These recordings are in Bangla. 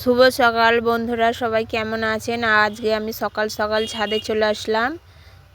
শুভ সকাল বন্ধুরা, সবাই কেমন আছেন? আজকে আমি সকাল সকাল ছাদে চলে আসলাম।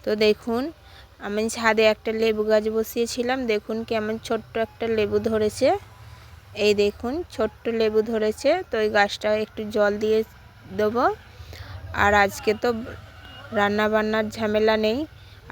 তো দেখুন, আমি ছাদে একটা লেবু গাছ বসিয়েছিলাম। দেখুন কেমন ছোট্ট একটা লেবু ধরেছে। এই দেখুন, ছোট্ট লেবু ধরেছে। তো এই গাছটা একটু জল দিয়ে দেবো। আর আজকে তো রান্না বান্নার ঝামেলা নেই।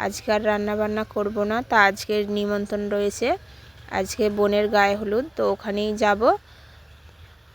আজকে আর রান্না বান্না করব না। তা আজকের নিমন্ত্রণ রয়েছে। আজকে বোনের গায়ে হলুদ, তো ওখানেই যাব।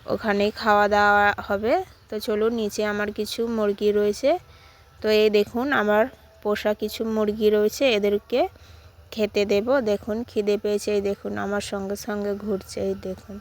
ওখানেই খাওয়া দাওয়া হবে। তো চলুন, নিচে আমার কিছু মুরগি রয়েছে। তো এই দেখুন, আমার পোষা কিছু মুরগি রয়েছে, এদেরকে খেতে দেব। দেখুন, খিদে পেয়েছে, এই দেখুন, আমার সঙ্গে সঙ্গে ঘুরছে, এই দেখুন।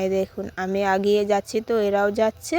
এই দেখুন, আমি আগিয়ে যাচ্ছি তো, এরাও যাচ্ছে।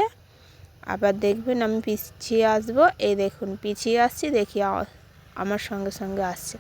আবার দেখবেন, আমি পিছিয়ে আসব। এই দেখুন, পিছিয়ে আসছি, দেখি আমার সঙ্গে সঙ্গে আসছে।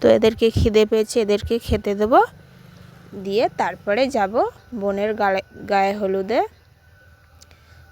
তো এদেরকে খিদে পেয়েছে, এদেরকে খেতে দেবো। দিয়ে তারপরে যাব বোনের গায়ে গায়ে হলুদে।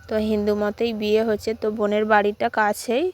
তো হিন্দু মতেই বিয়ে হচ্ছে। তো বোনের বাড়িটা কাছেই,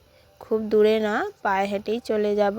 খুব দূরে না, পায়ে হেঁটেই চলে যাব।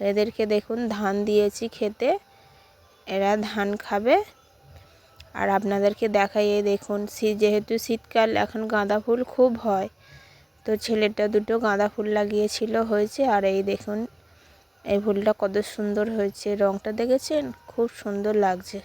এদেরকে দেখুন, ধান দিয়েছি খেতে। এরা ধান খাবে। আর আপনাদেরকে দেখাই এই দেখুন শীত যেহেতু শীতকাল, এখন গাঁদা ফুল খুব হয়। তো ছেলেটা দুটো গাঁদা ফুল লাগিয়েছিল, হয়েছে। আর এই দেখুন এই ফুলটা কত সুন্দর হয়েছে, রংটা দেখেছেন? খুব সুন্দর লাগছে।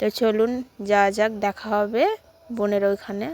তো চলুন যা যাক, দেখা হবে বোনের ওইখানে।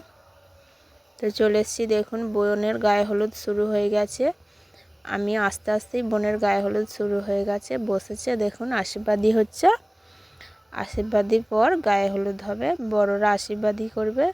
তো চলে এসেছি, দেখুন বোনের গায়ে হলুদ শুরু হয়ে গেছে। আমি আস্তে আস্তেই বোনের গায়ে হলুদ শুরু হয়ে গেছে, বসেছে, দেখুন আশীর্বাদী হচ্ছে। আশীর্বাদীর পর গায়ে হলুদ হবে, বড়রা আশীর্বাদী করবে।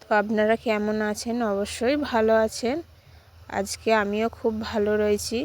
তো আপনারা কেমন আছেন? অবশ্যই ভালো আছেন। আজকে আমিও খুব ভালো রয়েছি।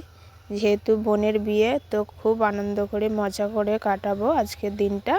যেহেতু বোনের বিয়ে, তো খুব আনন্দ করে, মজা করে কাটাবো আজকের দিনটা।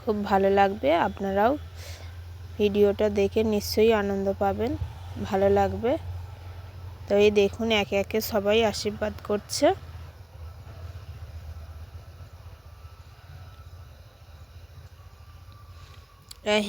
খুব ভালো লাগবে, আপনারাও ভিডিওটা দেখে নিশ্চয়ই আনন্দ পাবেন, ভালো লাগবে। তো এই দেখুন, একে একে সবাই আশীর্বাদ করছে।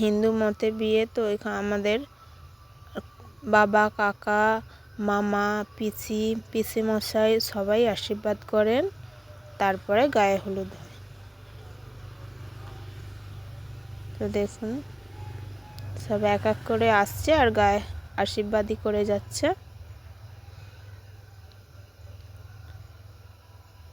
হিন্দু মতে বিয়ে তো আমাদের বাবা, কাকা, মামা, পিসি পিসি মশাই সবাই আশীর্বাদ করেন, তারপরে গায়ে হলুদ হয়। তো দেখুন, সব এক এক করে আসছে আর গায়ে আশীর্বাদই করে যাচ্ছে।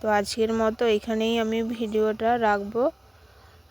তো আজকের মতো এখানেই আমি ভিডিওটা রাখব।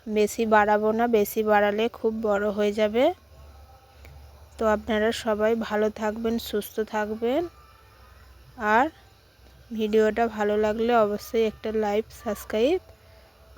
বেশি বাড়াবো না, বেশি বাড়ালে খুব বড় হয়ে যাবে। তো আপনারা সবাই ভালো থাকবেন, সুস্থ থাকবেন। আর ভিডিওটা ভালো লাগলে অবশ্যই একটা লাইক, সাবস্ক্রাইব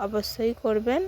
অবশ্যই করবেন।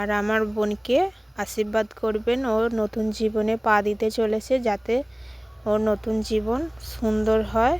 আর আমার বোনকে আশীর্বাদ করবেন, ও নতুন জীবনে পা দিতে চলেছে যাতে ওর নতুন জীবন সুন্দর হয়।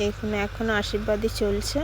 এখানে এখন আশীর্বাদই চলছে।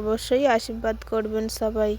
অবশ্যই আশীর্বাদ করবেন সবাই।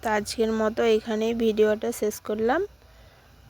তো আজকের মতো এখানেই ভিডিওটা শেষ করলাম।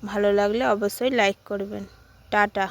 ভালো লাগলে অবশ্যই লাইক করবেন। টাটা।